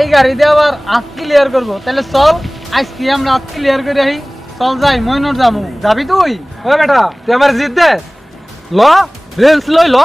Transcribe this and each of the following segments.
এই গাড়ি দিয়ে আবার আজ ক্লিয়ার করব। তাহলে চল আজকে আমরা আজ ক্লিয়ার করে আহি চল যাই মইনর যামু যাবি তুই? বেটা তুই আমার জিত দে। ল রেঞ্জ লই ল।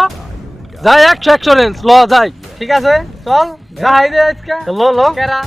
যাই একশো একশো রেঞ্জ ল যাই। ঠিক আছে চল যাই দে আজকে। ল ল। কেরা?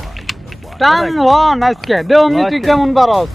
টান হন আজকে। দে অমনি তুই কেমন পারস?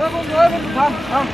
ওই বন্ধু ওই বন্ধু থাম থাম।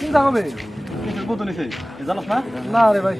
চিন্তা হবে? কত নিছে জানাস না না রে ভাই।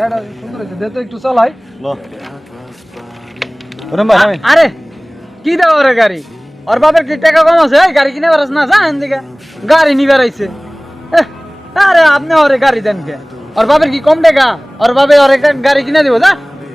গাড়িটা সুন্দর হয়েছে। দে তো একটু চালাই। ওরে আরে কি দেওয়া রে গাড়ি? ওর বাপের কি টাকা কম আছে? গাড়ি কিনে বেড়াস না জান দিকে গাড়ি নি বেড়াইছে। আরে আপনি ওরে গাড়ি দেন কে? ওর বাপের কি কম টাকা? ওর বাপে ওরে গাড়ি কিনে দিব যা।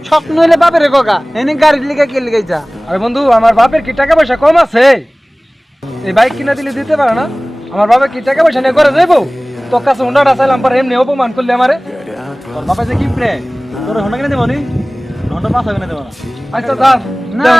স্বপ্ন হইলে বাপের ককা এনে গাড়ি লিখে কে লিখাইছা আরে বন্ধু আমার বাপের কি টাকা পয়সা কম আছে? এই বাইক কিনা দিলে দিতে পারে না। আমার বাবা কি টাকা পয়সা নিয়ে করে যাইবো? তোর কাছে হুন্ডাটা চাইলাম পরে এমনি অপমান করলে আমারে। তোর বাবা যে কি প্রে তোর হোন্ডা কিনে দেব নি পাঁচ কিনে দেব না? আচ্ছা যা না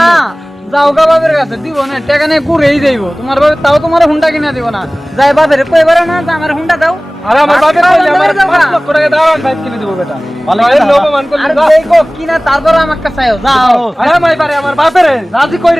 যাও গা বাপের কাছে দিব না টাকা নিয়ে ঘুরেই যাইব তোমার বাপে তাও তোমার হুন্ডা কিনে দিব না। যাই বাপের কই না যে আমার হুন্ডা দাও। আরে আমার বাপের কইলে আমার আমরা যাব পাঁচ না। লক্ষ টাকা দাও বাইক কিনে দেবো বেটা। ভালো ভালো কিনা দাও। অপমান আরে দেখো কিনা তারপর আমার কাছে আয়ো যাও। আরে মাই পারে আমার বাপের রাজি কই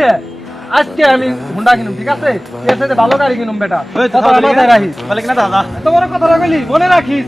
আজকে আমি হুন্ডা কিনুম ঠিক আছে? এর সাথে ভালো গাড়ি কিনুম বেটা। কথা মাথায় রাখিস? বলে কিনা দাদা। তোমার কথা রাখলি মনে রাখিস?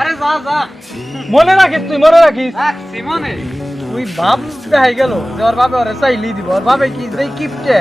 আরে যা যা। মনে রাখিস তুই মনে রাখিস? সিমনে। তুই বাপ দেখাই গেল যে ওর বাপে ওরে চাইলি দিব। ওর বাপে কি যেই কিপটে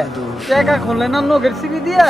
টাকা খুললে না নগের সিবি দিয়ে?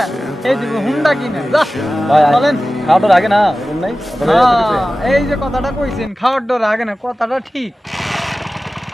এই দিব হুন্ডা কিনে। যা ভাই চলেন। খাওয়াটা আগে না নাই? হ্যাঁ, এই যে কথাটা কইছেন খাওয়ার ডর আগে না কথাটা ঠিক।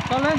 চলেন।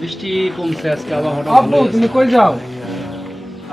বৃষ্টি কমছে আজকে আবার হঠাৎ আব্বু তুমি কই যাও?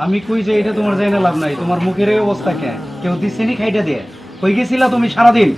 আমি কই যে এটা তোমার জানা লাভ নাই তোমার মুখের এই অবস্থা কে? কেউ খাইটা দিয়ে? কই গেছিলা তুমি সারাদিন?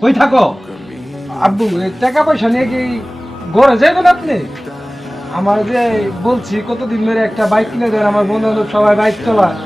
কই থাকো? আব্বু টাকা পয়সা নিয়ে কি ঘরে যাইবেন আপনি? আমার যে বলছি কতদিন ধরে একটা বাইক কিনে দেন আমার বন্ধু বান্ধব সবাই বাইক চালায়।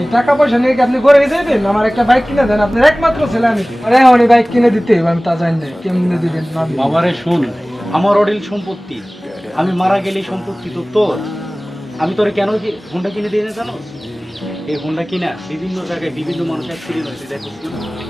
এই টাকা পয়সা নিয়ে কি আপনি ঘরে যাইবেন? আমার একটা বাইক কিনে দেন আপনার একমাত্র ছেলে আমি। আরে এই বাইক কিনে দিতে আমি তা জানি না কেমনে দিবেন। বাবারে শুন। আমার অডিল সম্পত্তি। আমি মারা গেলে সম্পত্তি তো তোর। আমি তোরে কেন কি হোন্ডা কিনে দিয়ে জানো? এই হোন্ডা কিনা বিভিন্ন জায়গায় বিভিন্ন মানুষ অ্যাক্সিডেন্ট হয়েছে দেখো।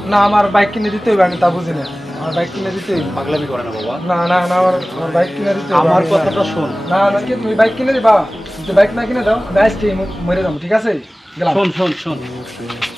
না আমার বাইক কিনে দিতে হবে আমি তা বুঝি না। আমার বাইক কিনে দিতে হবে। পাগলামি করে না বাবা। না না না আমার আমার বাইক কিনে দিতে হবে। আমার আমি- কথাটা শোন। না না কি তুমি বাইক কিনে দিবা? তুমি বাইক না কিনে দাও আমি আজকে মরে যাব ঠিক আছে? শোন শোন শোন।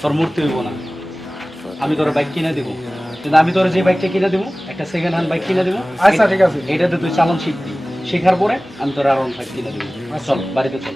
তোর মূর্তি হইব না। আমি তোর বাইক কিনে দেবো। কিন্তু আমি তোর যে বাইকটা কিনে দেবো একটা সেকেন্ড হ্যান্ড বাইক কিনে দেবো। আচ্ছা, ঠিক আছে। এটাতে তুই চালান শিখবি। শেখার পরে আমি তোর আর বাইক কিনে দেবো। চল বাড়িতে চল।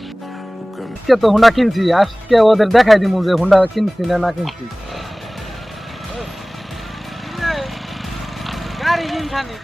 আজকে তো হোন্ডা কিনছি আজকে ওদের দেখাই দিমু যে হোন্ডা কিনছি না না কিনছি।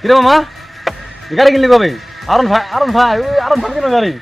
কিরে মামা গাড়ি কিনলি কবে? আরন ভাই আরন ভাই ওই আরন ভাই কিনো গাড়ি?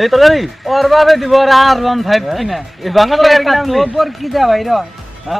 এই তোর গাড়ি? ওর বাপে দিব আর আর ওয়ান ফাইভ কিনে এই বাঙ্গা গাড়ি কিনে কি দে ভাই রে?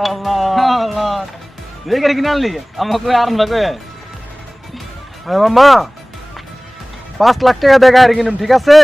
আল্লাহ। আল্লাহ। গাড়ি কিনে আনলি? আমাকে কই আরন ভাই কই আরে মামা পাঁচ লাখ টাকা দিয়ে গাড়ি কিনুম ঠিক আছে?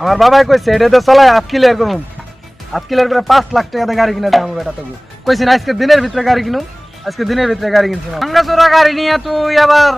আমার বাবাই কইছে এটা তো চালাই হাত ক্লিয়ার করুম হাত ক্লিয়ার করে পাঁচ লাখ টাকা দিয়ে গাড়ি কিনে দেবো বেটা তোকে। কইছি না আজকে দিনের ভিতরে গাড়ি কিনুম আজকে দিনের ভিতরে গাড়ি কিনছি ভাঙ্গা চোরা গাড়ি নিয়ে তুই আবার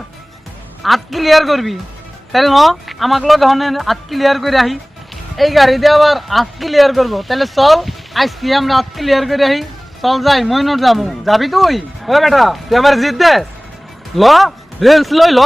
আট ক্লিয়ার করবি? তাহলে ন আমাকে লগে হনে আট ক্লিয়ার করে আহি। এই গাড়ি দিয়ে আবার আট ক্লিয়ার করব। তাহলে চল আজকে আমরা আট ক্লিয়ার করে আহি। চল যাই মইনর যাব যাবি তুই? ও বেটা তুই আমার জিত দে। ল রেঞ্জ লই ল।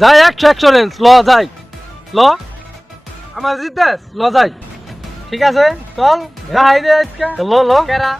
যাই একশো একশো রেঞ্জ ল যাই। ল। আমার জিত দে। ল যাই। ঠিক আছে চল। যাই দে আজকে। ল ল। কেরা?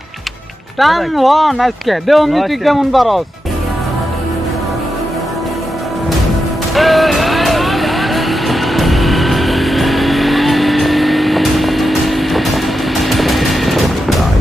টান হন আজকে। দে অমনি তুই কেমন পারস।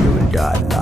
You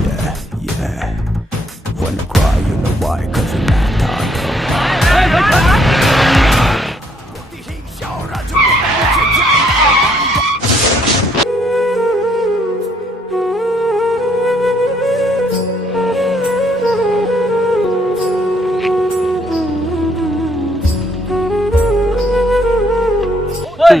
ওই!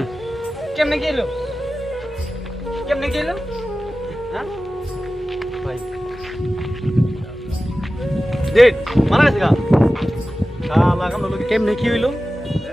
কেমনে গেলো কেমনে গেলো ডেট মারা গেছে গা। শালা কাম কেমনে কি হইল?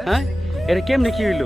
হ্যাঁ? এটা কেমনে কি হইল?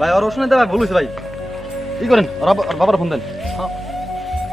ভাই ওষুধ ভুল করেন? বাবার ফোন দেন।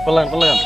করলেন করলেন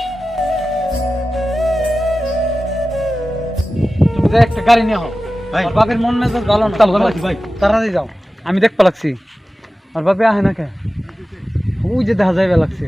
তুমি যে একটা গাড়ি নিয়ে হও ভাই। বাপের মন মেজাজ ভালো না। ভাই। তাড়াতাড়ি যাও। আমি দেখতে লাগছি আর বাপে আহে না কে? ওই যে দেখা যাইবে লাগছে।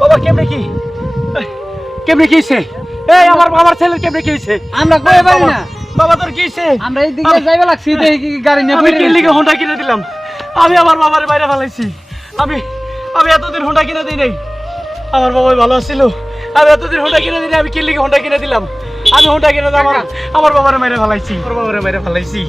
বাবা কেমনে কি? কেমনে কি হইছে? এই আমার আমার ছেলের কেমনে কি হইছে? আমরা কই পারি না? বাবা তোর কি হইছে? আমরা এই দিকে যাইবে লাগছি দেখি কি গাড়ি নিয়ে আমি পড়ে কি রয়েছে। হোন্ডা কিনে দিলাম। আমি আমার বাবার বাইরে ফেলাইছি। আমি আমি এতদিন হোন্ডা কিনে দিই নাই। আমার বাবাই ভালো ছিল আমি এতদিন হোন্ডা কিনে দিলে আমি কিল্লিকে হোটা হোন্ডা কিনে দিলাম? আমি হোন্ডা কিনে দিলাম আমার আমার বাবার মেরে ফেলাইছি। আমার বাবার মেরে ফেলাইছি।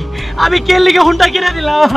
আমি কিনলি হোটা হোন্ডা কিনে দিলাম?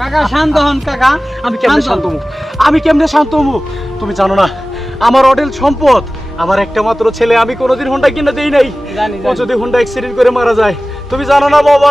কাকা শান্ত হন কাকা। আমি কেমনে শান্ত হব? আমি কেমনে শান্ত হব? তুমি জানো না আমার অডেল সম্পদ আমার একটা মাত্র ছেলে আমি কোনোদিন হোন্ডা কিনে দেই নাই। জানি, ও যদি হোন্ডা অ্যাক্সিডেন্ট করে মারা যায় তুমি জানো না বাবা।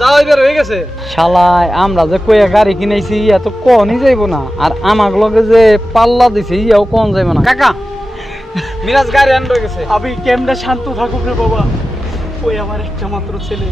যাও এবার হয়ে গেছে। শালায় আমরা যে কইয়া গাড়ি কিনাইছি এত কনই যাইব না। আর আমাক লগে যে পাল্লা দিছে ইয়াও কোন যাইব না। কাকা! মিরাজ গাড়ি আনবে গেছে। আমি কেমনে শান্ত থাকুক রে বাবা? ওই আমার একটা মাত্র ছেলে।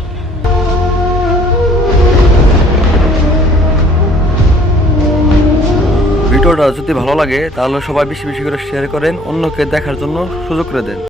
ভিডিওটা যদি ভালো লাগে তাহলে সবাই বেশি বেশি করে শেয়ার করেন অন্যকে দেখার জন্য সুযোগ করে দেন।